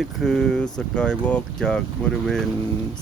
นี่คือสกายวอล์กจากบริเวณ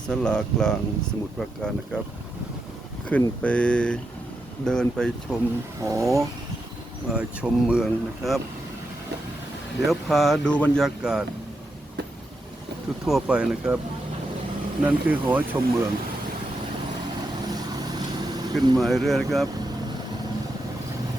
สลากลางสมุทรปราการนะครับ ขึ้นไปเดินไปชมหอชมเมืองนะครับ เดี๋ยวพาดูบรรยากาศทั่วไปนะครับ นั่นคือหอชมเมือง ขึ้นมาเรื่อยๆนะครับ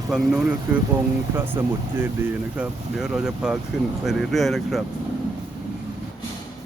ฝั่งนู้นก็คือองค์พระสมุทรเจดีย์นะครับ เดี๋ยวเราจะพาขึ้นไปเรื่อยๆนะครับ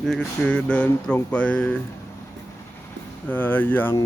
นี่ก็คือเดินตรงไปเอ่อยัง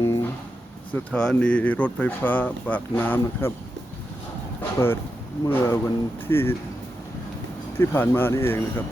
สถานีรถไฟฟ้าปากน้ำนะครับ เปิดเมื่อวันที่ที่ผ่านมานี่เองนะครับ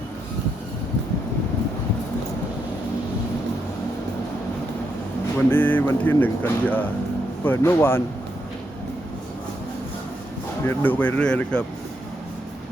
วันนี้วันที่หนึ่งกันยา เปิดเมื่อวาน เดี๋ยวดูไปเรื่อยนะครับ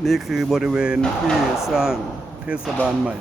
นี่คือบริเวณที่สร้างเทศบาลใหม่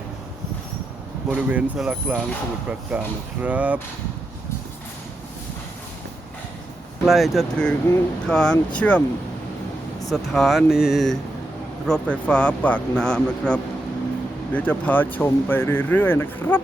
บริเวณสลากลางสมุทรปราการนะครับ ใกล้จะถึงทางเชื่อมสถานีรถไฟฟ้าปากน้ำนะครับ เดี๋ยวจะพาชมไปเรื่อยๆนะครับ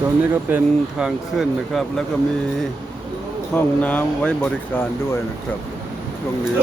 ตรงนี้ก็เป็นทางขึ้นนะครับ แล้วก็มีห้องน้ำไว้บริการด้วยนะครับ ช่วงนี้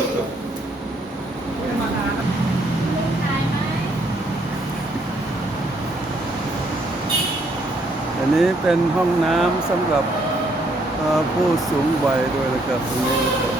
อันนี้เป็นห้องน้ำสำหรับผู้สูงวัยด้วยนะครับตรงนี้นะครับ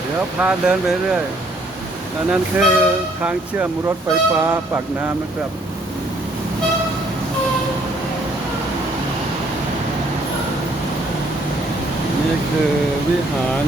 เดี๋ยวพาเดินไปเรื่อยอันนั้นคือทางเชื่อมรถไฟฟ้าปากน้ำนะครับ นี่คือวิหาร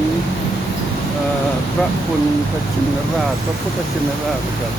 พระคุณพระชินราช พระพุทธชินราชนะครับ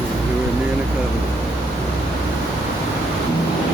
นี่คืออันนี้นะครับ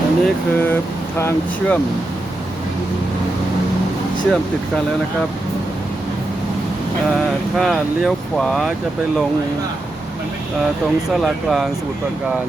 อันนี้คือทางเชื่อม เชื่อมติดกันแล้วนะครับ ถ้าเลี้ยวขวาจะไปลงตรงสลากลางสมุทรปราการ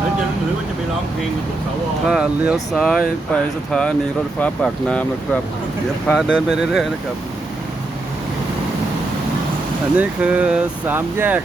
หรือจะหรือว่าจะไปร้องเพลงอยู่สวถ้าเลี้ยวซ้ายไปสถานีรถไฟฟ้าปากน้ำนะครับ เดี๋ยวพาเดินไปเรื่อยๆนะครับ อันนี้คือสามแยก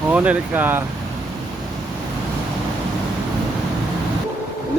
หอนาฬิกา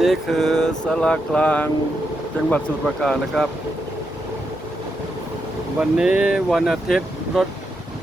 นี่คือสลากลางจังหวัดสมุทรปราการนะครับ วันนี้วันอาทิตย์รถ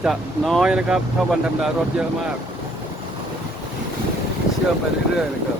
จะน้อยนะครับ ถ้าวันธรรมดารถเยอะมาก ชื่อมไปเรื่อยๆนะครับ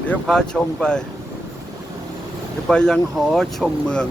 เดี๋ยวพาชมไปจะไปยังหอชมเมือง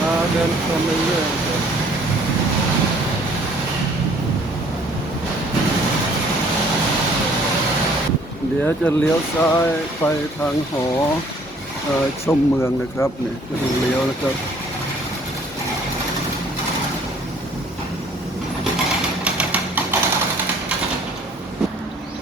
พาเดินชมไปเรื่อยๆนะครับ เดี๋ยวจะเลี้ยวซ้ายไปทางหออชมเมืองนะครับเนี่ยจะเลี้ยวนะครับ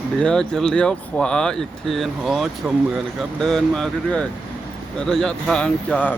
เดี๋ยวจะเลี้ยวขวาอีกทีหอชมเมืองนะครับ เดินมาเรื่อยๆ ระยะทางจาก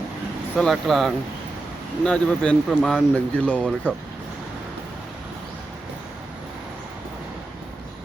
สลากลาง น่าจะไปเป็นประมาณ 1 กิโลนะครับ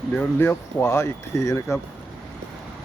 เดี๋ยวเลี้ยวขวาอีกทีนะครับ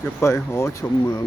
จะไปหอชมเมือง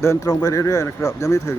เดินตรงไปเรื่อยๆนะครับ ยังไม่ถึง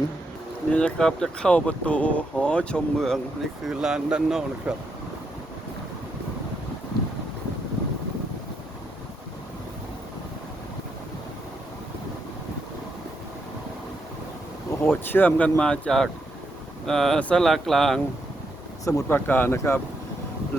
นี่นะครับจะเข้าประตูหอชมเมือง นี่คือลานด้านนอกนะครับโอ้โหเชื่อมกันมาจากสลากลางสมุทรปราการนะครับ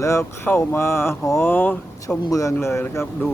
แล้วเข้ามาหอชมเมืองเลยนะครับ ดู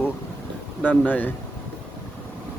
ด้านใน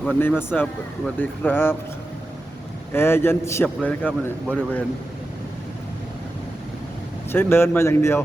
วันนี้มาทราบสวัสดีครับแอร์เย็นเฉียบเลยนะครับบริเวณ ใช้เดินมาอย่างเดียว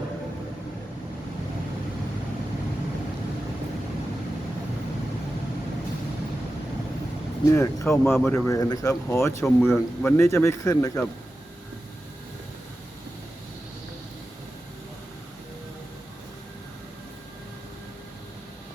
เนี่ยเข้ามาบริเวณนะครับ หอชมเมือง วันนี้จะไม่ขึ้นนะครับ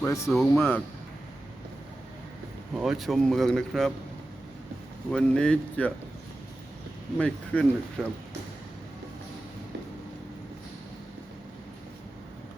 ไว้สูงมาก หอชมเมืองนะครับ วันนี้จะไม่ขึ้นนะครับ